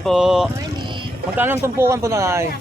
po. Magkano ang tumpukan po na ay?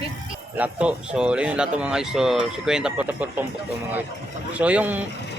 50. Lato. So, yun yung lato mga guys. So, 50 po per tumpok to mga guys. So, yung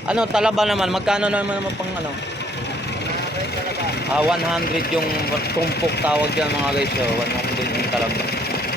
ano, talaba naman, magkano naman naman pang ano? Ah, 100 yung tumpok tawag yan mga guys. So, 100 yung talaba.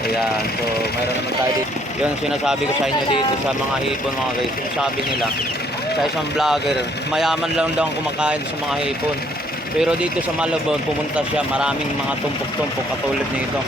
Ayan. So, mayroon naman tayo dito. Yun sinasabi ko sa inyo dito sa mga hipon mga guys. Yung sabi nila, sa isang vlogger, mayaman lang daw kumakain sa mga hipon. Pero dito sa Malabon, pumunta siya, maraming mga tumpok-tumpok katulad nito.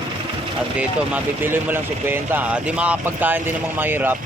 At dito, mabibili mo lang si Kwenta. Di makapagkain din ng mga mahirap,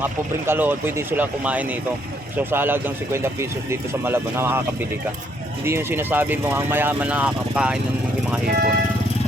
mga pobreng kaloob, pwede sila kumain nito. So sa halagang 50 pesos dito sa Malabon, na makakabili ka. Hindi yung sinasabi mo, ang mayaman na nakakakain ng mga hipon.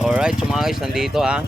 Alright, so mga guys, nandito ha.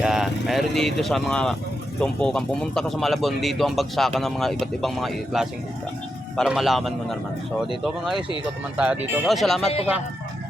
Yan, meron dito sa mga tumpukan. Pumunta ka sa Malabon, dito ang bagsakan ng mga iba't ibang mga klaseng isda para malaman mo na naman. So dito mga guys, ikot naman tayo dito. So salamat po sa.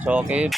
So okay.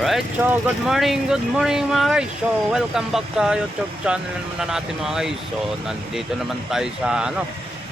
Alright, so good morning, good morning mga guys. So welcome back sa YouTube channel naman na natin mga guys. So nandito naman tayo sa ano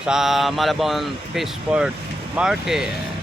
sa Malabon Fishport Market.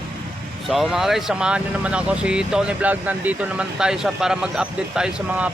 So mga guys, samahan nyo naman ako si Tony Vlog. Nandito naman tayo sa para mag-update tayo sa mga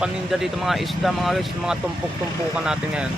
paninda dito mga isda mga guys, mga tumpok-tumpukan natin ngayon.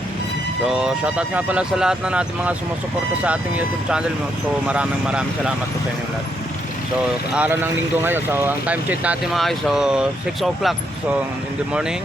So shoutout nga pala sa lahat na natin mga sumusuporta sa ating YouTube channel mo. So maraming maraming salamat po sa inyo lahat. So, araw ng linggo ngayon. So, ang time sheet natin mga guys, so 6 o'clock. So, in the morning.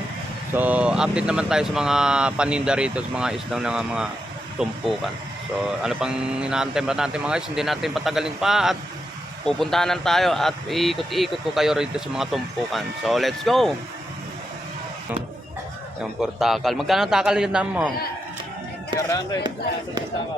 So, update naman tayo sa mga paninda rito, sa mga isdang ng mga tumpukan. So, ano pang inaantay ba natin mga guys? Hindi natin patagalin pa at pupuntahan tayo at iikot-ikot ko kayo rito sa mga tumpukan. So, let's go! Yung portakal. Magkano ang takal yun mo?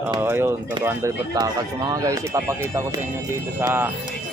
Oo, oh, ayun, 200 per takal. So mga guys, ipapakita ko sa inyo dito sa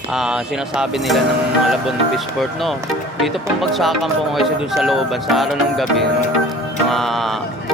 ah, sinasabi nila ng Malabon ng Fishport, no? Dito pong bagsakan po guys, doon sa looban, sa araw ng gabi, no? mga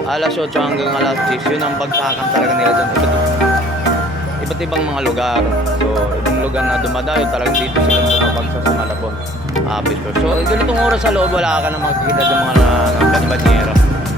alas 8 hanggang alas 10, yun ang bagsakan talaga nila doon. Iba't, iba't ibang mga lugar. So, ibang lugar na dumadayo, talagang dito sila bumabagsak sa Malabon ah, Fishport. So, ganitong oras sa loob, wala ka na makikita ng mga ng banibanyera.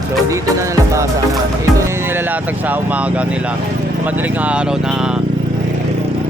So dito na nalabasan na ito nilalatag sa umaga nila sa madaling araw na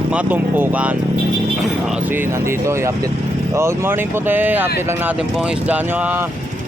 mga tumpukan. Kasi nandito i-update. So, good morning po te. Update lang natin po ang isda nyo ha.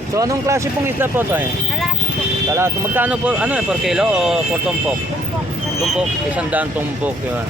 So anong klase pong isda po to eh? Halasi po. Kala, magkano po, ano eh, per kilo o per tumpok? Tumpok. Tumpok, isang daan tumpok yun.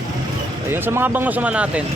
Ayun, sa mga bangos naman natin.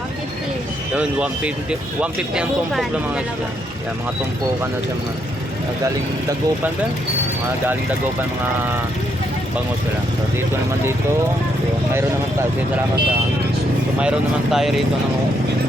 150. Yun, 150, 150 ang tumpok ng mga isda. Yan, mga tumpukan na siya mga mga galing dagupan ba? Mga galing dagupan mga bangos sila. So dito naman dito, yun, mayroon naman tayo. Sige, salamat sa So mayroon naman tayo rito ng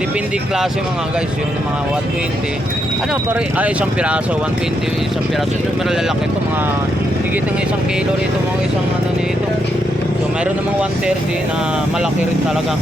depende klase mga guys, yung mga 120. Ano pare, ay isang piraso, 120 isang piraso. Yung malalaki ito, mga higit ng isang kilo rito, mga isang ano nito. So mayroon namang 130 na malaki rin talaga.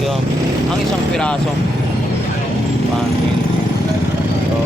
Yun, ang isang piraso. 120. So,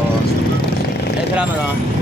eh, salamat ah.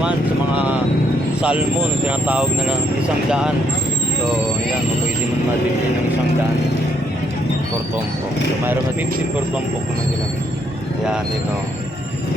Man, sa mga salmon, tinatawag na lang isang daan. So, yan, pwede mo mabibili ng isang daan. Per tumpok. So, mayroon na 50 per tumpok naman nila. Yan, ito.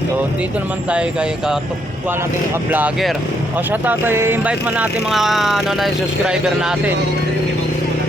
So, dito naman tayo kay katukwa natin mga vlogger. O, siya tatay, invite man natin mga ano na subscriber natin.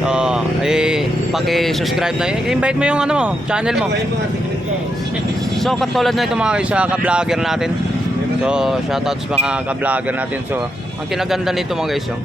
Oh, eh, paki-subscribe na. I-invite mo yung ano mo, channel mo. So, katulad na ito mga isa ka-vlogger natin. So, shoutout sa mga ka-vlogger natin. So, ang kinaganda nito mga guys, yung,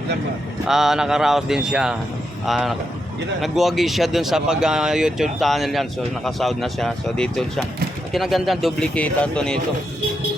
ah nakaraos din siya. Ah, nagwagi siya dun sa pag ah, YouTube channel yan. So, nakasound na siya. So, dito siya. Ang kinaganda, duplicate to nito.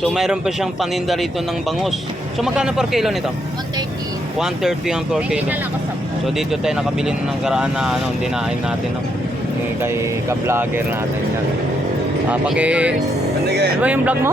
So, mayroon pa siyang paninda rito ng bangus. So, magkano per kilo nito? 130. 130 ang per kilo. So dito tayo nakabili ng karaan na ano, dinain natin no. Kay ka-vlogger natin yan. Ah, paki Ano ba yung vlog mo?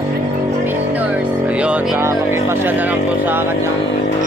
Ayun, sa pakipasyal na lang po sa kanyang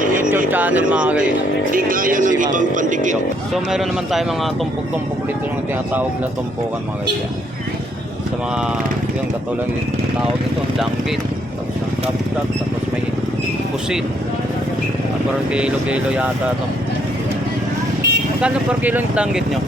YouTube channel mga guys. Di kaya ng ibang pandikit. So meron naman tayo mga tumpok-tumpok dito yung tinatawag na tumpukan mga guys. Yan. Sa mga yung katulad ng tawag ito, danggit. Tapos ang tap tapos may pusit. At parang kilo-kilo yata ito. Magkano per kilo yung danggit nyo?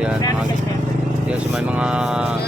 Yan, mga Yan, so may mga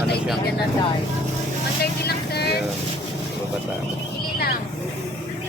ano siya. 130 na dahil. 130 lang sir. Tayo. Lang.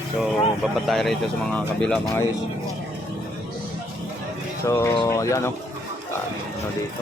So, baba tayo rito sa mga kabila mga guys. So, yan o. Ano dito.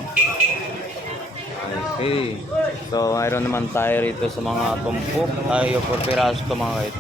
Okay. So, mayroon naman tayo rito sa mga tumpok. Tayo for piraso to mga guys.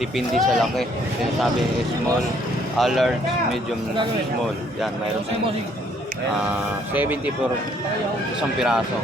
Depende sa laki. Sinasabi small, ah, large, medium, small. Yan, mayroon tayong ah 70 per isang piraso.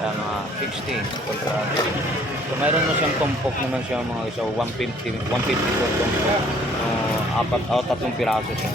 Yan, mga 60 per piraso. So, mayroon na siyang tumpok naman siya mga. So, 150, 150 per tumpok. Uh, apat, o tatlong piraso siya.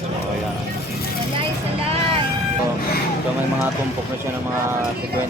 So, yan. Salay, salay. So, so may mga tumpok na siya ng mga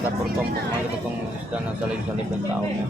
50 per tumpok mga ganitong isda na sa sa libang tao niya.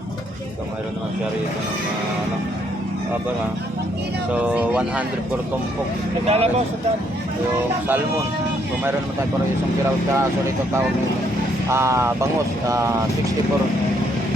So mayroon naman siya rito ng mga ano, aba nga. So 100 per tumpok. Yung salmon. So mayroon naman tayo para isang piraso sa so rito tawag ng ah bangos ah 60 per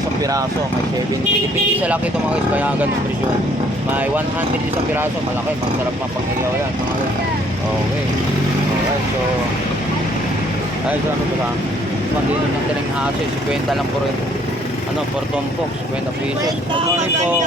isang piraso may 70 depende sa laki ito mga guys kaya ganun presyo may 100 isang piraso malaki masarap pa iyaw yan mga guys okay okay so ay, so ano ba ka? Pandito ng tiling aso, 50 lang po rin. Ano, for tumpok, 50 pesos. Good morning po.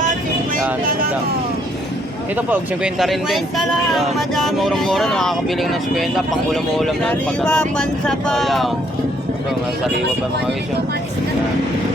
Yan, yan. Ito po, 50 rin din. Yan. Murang-mura, nakakabili ka ng 50, pang ulam-ulam na. Pag ano. bansa Oh, yan. So, may sariwa pa mga guys. Yan.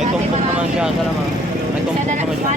May tumpok naman siya. Salamat. May tumpok naman siya.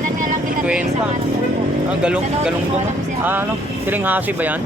50. Ah, galong, galunggong. Ah, ano? Tiling hasi ba yan?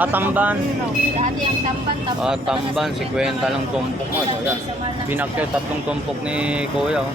Ah, tamban. Dati ang tamban. Ah, tamban, 50 lang tumpok mo. So, yan. Binakyo tatlong tumpok ni Kuya. Oh,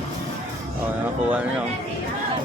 oh nakuha niya. Oh.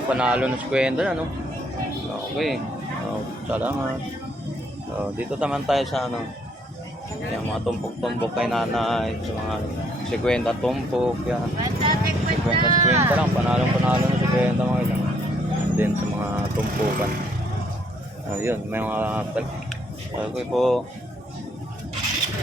Panalo ng 50 na, no? Okay. Oh, salamat. So, dito naman tayo sa ano. Yung mga tumpok-tumpok kay nanay. Sa mga 50 tumpok. Yan. 50-50 lang. Panalong-panalo ng 50 mga ito. Then sa mga tumpukan. Ayun, may mga... Okay po.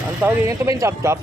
Ang tawag yun, ito ba yung chop-chop?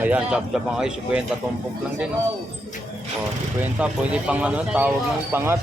Ayan, chop-chop mga kayo, 50 tumpok lang din. Oh, oh 50, pwede pang ano, tawag ng pangat.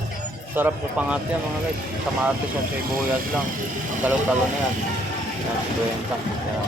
Sarap sa pangat yan mga guys. Kamatis at sibuyas lang. Ang talo-talo na yan. Yan, 50. Yan.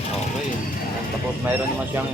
Okay. Yan, tapos mayroon naman siyang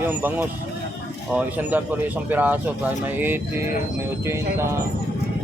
yung bangus. Oh, isang po rin isang piraso. Kaya may 80, may 80.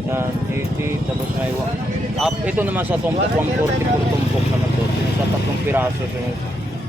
Yan, 80. Tapos may wa- Up, ito naman sa tumpok, 140 per tumpok naman to. Sa tatlong piraso, so,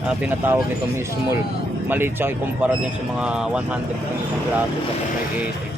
uh, tinatawag nito small. Maliit siya ikumpara din sa mga 100 ng isang piraso tapos may 80.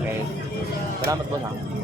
Okay. Salamat ba ha?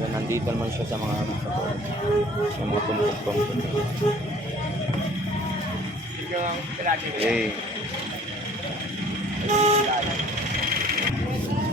So, nandito naman siya sa mga ano, sa, mga tumpok-tumpok. Okay.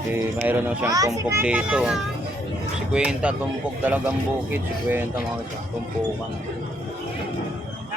Okay, mayroon na siyang tumpok dito. 50 tumpok talagang bukid, 50 mga tumpukan.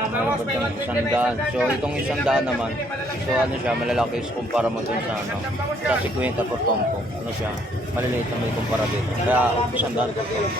Isang daan. So, itong isang daan naman, so ano siya, malalaki is kumpara mo dun sa ano, sa 50 per tumpok. Ano siya, maliliit na may kumpara dito. Kaya, isang daan per tumpok.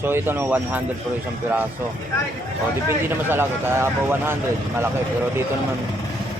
So, ito no, 100 per isang piraso. So, depende naman sa laki. Kaya po 100, malaki. Pero dito naman,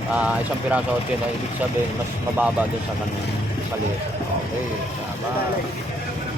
ah, isang piraso 80, ibig sabihin, mas mababa dun sa kanila. Maliit. Okay, tama.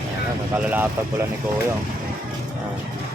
Ayan, nakalalapag pala ni Kuya. Ayan.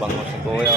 Bangos ni Kuya.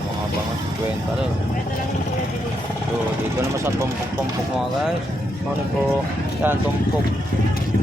Mga bangos, 20 rin. So, dito naman sa tumpok-tumpok mga guys. Ano po, yan, tumpok.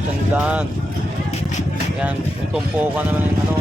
Sandaan. Yan, yung tumpukan naman yung ano,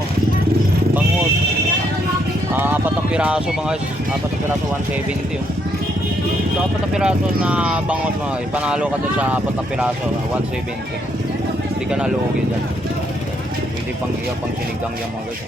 bangus. Ah, apat na piraso mga guys. Apat na piraso, 170 yun. So, apat na piraso na bangot mo, ipanalo ka doon sa apat na piraso, 170. Hindi ka nalugi dyan. Pwede pang iyo, pang sinigang yung mga guys.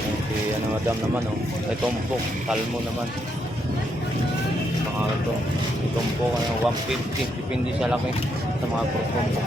Okay, ano madam naman oh. May tumpok, kalmo naman. Mga ito, may tumpok, ano, 150, depende sa laki sa mga tumpok yan.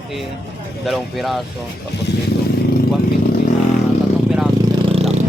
120, dalawang piraso, tapos dito, 150 na tatlong piraso, pero malaki.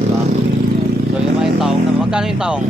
Diba? So yung mga taong na, magkano yung taong?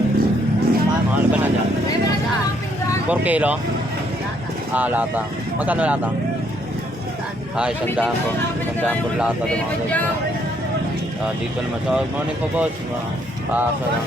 Mga labanan dyan? 4 kilo? Ah, lata. Magkano lata? Ah, isang daan po. Isang daan po lata ng mga guys. Ah, dito naman sa morning po boss. Kaso lang.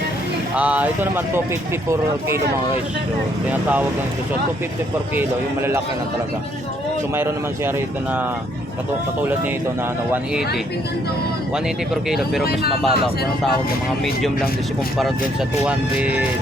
Ah, ito naman 250 per kilo mga guys. So, tinatawag ng. So, 250 per kilo, yung malalaki na talaga. So, mayroon naman siya rito na katu- katulad nito na ano, 180. 180 per kilo pero mas mababa. Kung ang tawag ng mga medium lang din si kumpara dun sa 200,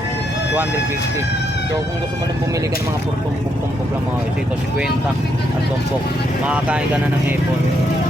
250. So, kung gusto mo lang bumili ka ng mga purtumpok-tumpok lang mga ito 50 at tumpok. Makakain ka na ng hipon.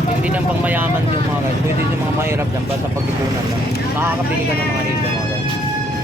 Hindi lang pang mayaman yung mga guys. Pwede yung mga mahirap dyan basta pag-ipunan lang. Makakabili ka ng mga hipon mga guys.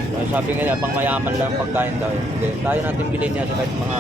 So, sabi nga niya, pang mayaman lang ang pagkain daw. Hindi, tayo natin bilhin niya sa kahit mga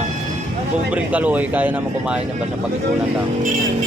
pobreng kaluoy, kaya naman kumain yan basta pag-ipunan lang.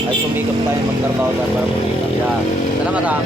Ay sumikap tayo magtrabaho tayo para kumita. Yan. Salamat ha.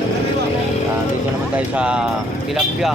Yan, dito naman tayo sa tilapia.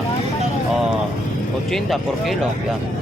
Oh, 80 per kilo. Yan.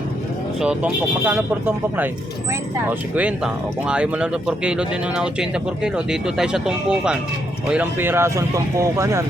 So, tumpok. Magkano per tumpok na Kwenta. o 50. O kung ayaw mo ito per kilo din na 80 per kilo, dito tayo sa tumpukan. O ilang piraso ng tumpukan yan.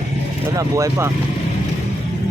Yan na, buhay pa.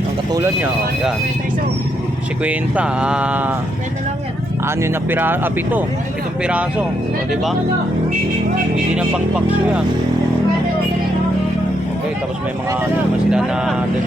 Ang katulad niya, o yan. 50. Ah, ano na pira, ah, pito. Pitong piraso. O, di ba? Hindi na pang pakso yan. Okay, tapos may mga ano naman sila na dun.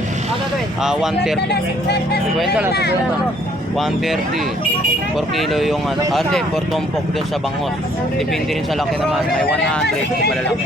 Ah, 130. 50 lang, 50. 130 per kilo yung ano. Ah, hindi, per tumpok dun sa bangos. Depende rin sa laki naman. May 100 kung malalaki.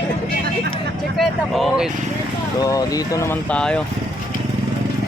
Okay. So, dito naman tayo.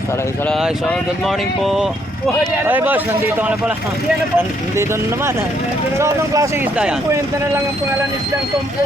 Salay, salay. So, good morning po. Ay, boss, nandito ka na pala. Nandito na naman. ah. So, anong klaseng isda yan? Kwenta na lang ang pangalan ni Siyang Tompo.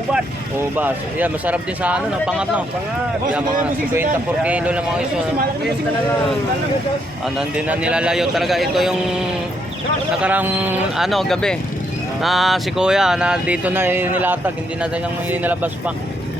Ubat. Oh, bas. Yeah, masarap din sa ano, no? Pangat, no? Mga 50 per kilo lang mga iso. no? Kwenta na lang. Ah, nandun na nilalayo talaga. Ito yung nakarang ano, gabi. Na si Kuya, na dito na nilatag, hindi na yung nilabas pa.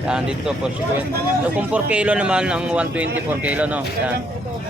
Yan, dito po si Kuya. So, kung 4 kilo naman, ang 120 per kilo, no? Yan.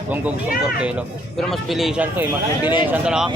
Kung gusto 4 kilo. Pero mas bilisan to eh. Mas bilisan to na.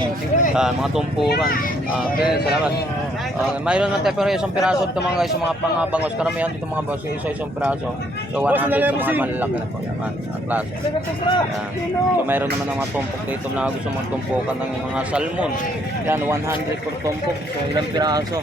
Ah, mga tumpukan. Ah, okay, salamat. Ah, mayroon tayo pero isang piraso dito mga guys, mga pangabangos. Karamihan dito mga boss, isa isang piraso. So 100 sa mga malalaki na po. Yan, ang klase. Yan. So mayroon naman ng mga tumpok dito na gusto magtumpukan ng mga salmon. Yan, 100 per tumpok. So ilang piraso?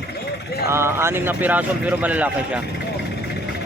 Ah, anim na piraso pero malalaki siya.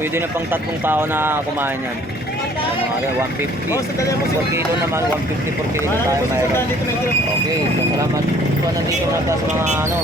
Pwede na pang tatlong tao na kumain yan. Ganyan, 150. Per kilo naman, 150 per kilo tayo mayroon. Okay, so salamat. So nandito na tayo sa mga ano,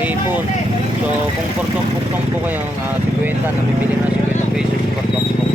hipon. So kung per tumpok-tumpok kayo, uh, 50, nabibili na 50 pesos per tumpok.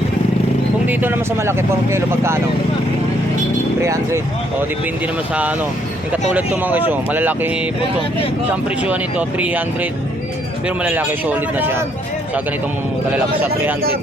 Kung dito naman sa malaki, per kilo magkano? 300. O, depende naman sa ano. Yung katulad to mga oh, malalaki po to. Isang presyo nito, 300. Pero malalaki, solid na siya. Sa ganitong kalalaki sa 300.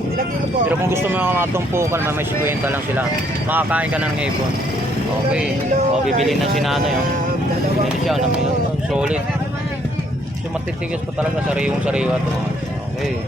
Pero kung gusto mo mga matumpukan, may 50 lang sila. Makakain ka na ng ipon. Okay. O, bibili na si nanay. Oh. Bibili siya, na may solid. So, matitigas pa talaga, sariwang sariwa to. Okay.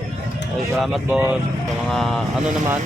Okay, salamat boss. Sa mga ano naman,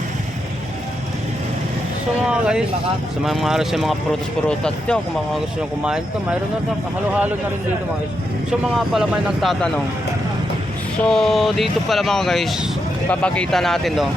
So mga guys, sa mga mga sa mga prutas-prutas dyan, kung mga gusto nyo kumain ito, mayroon na ito, halo-halo na rin dito mga guys. So mga pala may nagtatanong. So dito pala mga guys, papakita natin do.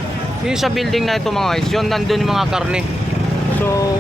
Yung sa building na ito mga guys, yun nandun yung mga karne. So,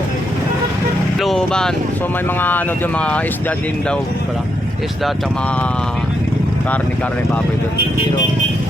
looban. So may mga ano dyan, mga isda din daw pala. Isda at mga karne-karne baboy doon. Pero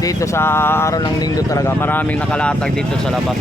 dito sa araw ng linggo talaga, maraming nakalatag dito sa labas.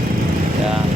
Yan.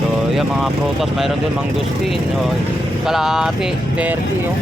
So, yan mga prutas, mayroon doon mangustin, o kalahati, 30, oh.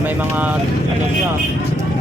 May mga, ano siya,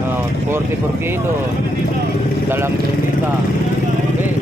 oh, 40 per kilo, dalang kilomita. Okay.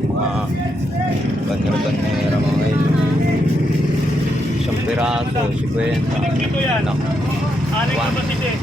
Mga banera-banera mga guys. Isang piraso, 50. Ano?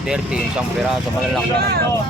30, isang piraso, malalaki ng tao.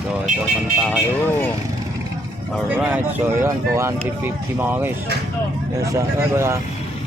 So, ito naman tayo. Alright, so yan, 250 mga guys. Yan sa, ano ba,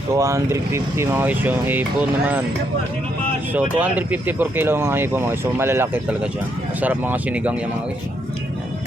250 mga guys yung hipon naman. So, 250 per kilo mga hipon mga guys. So, malalaki talaga siya. Masarap mga sinigang yan mga guys.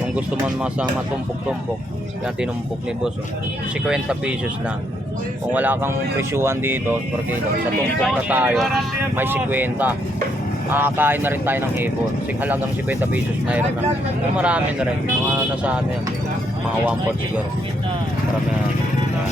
Kung gusto mo mas matumpok-tumpok, yan tinumpok ni boss. oh. 50 pesos na. Kung wala kang presyuhan dito per kilo, sa tumpok na tayo, may 50 makakain na rin tayo ng hipon. Kasi halagang 50 pesos na. Pero marami na rin. Mga nasa ano. Mga 1 pot siguro. Marami na.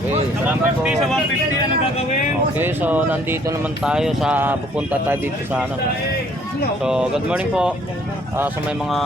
Okay, salamat po. Sa 150, ano gagawin? Okay, so nandito naman tayo sa pupunta tayo dito sa ano So, good morning po ah, sa may mga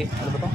eh, ano ba to?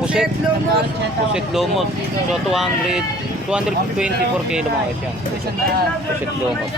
Pusit lumot. Pusit lumot. So 200 220 per kilo mga guys yan. Pusit lumot.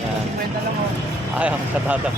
Yan. Ayaw, katata.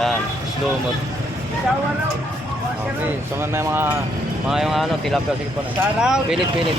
Yan, lumot. Okay, so may mga mga yung ano, tilapia sige po na. Pilit, pilit.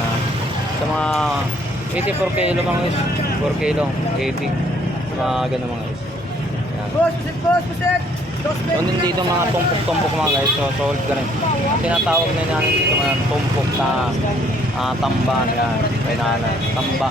Ah, sa mga 80 per kilo mga guys. Per kilo, 80. Sa mga ganun mga. Yan. Boss, pusit, boss, pusit. Yun din dito mga tumpok-tumpok mga guys. So, sold ka rin. Tinatawag na namin dito mga tumpok na ah, tamban. Yan. Kaya na, tamba.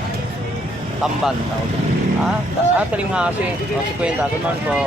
Tamban. Tawag. Ah, ah, taling kasi. O, 50. Good morning po.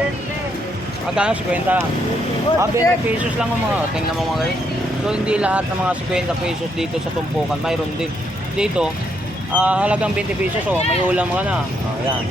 Magkano 50? Ah, 20 pesos lang ang mga. Tingnan mo mga guys. So, hindi lahat ng mga 50 pesos dito sa tumpukan. Mayroon din. Dito, ah, halagang 20 pesos. Oh, may ulam ka na. Oh, yan.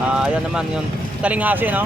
Ah, yan naman yung talinghasi, no?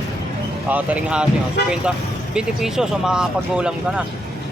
Oh, talinghasi. Oh, 50. 20 pesos. So, makakapag-ulam ka na.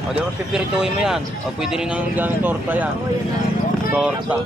O, di ba, pipirituhin mo yan. O, pwede rin ang gamit torta yan. Torta.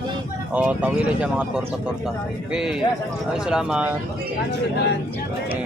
O, tawilis yan mga torta-torta. Okay. Ay, salamat. Okay.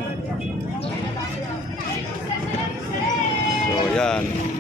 So, yan.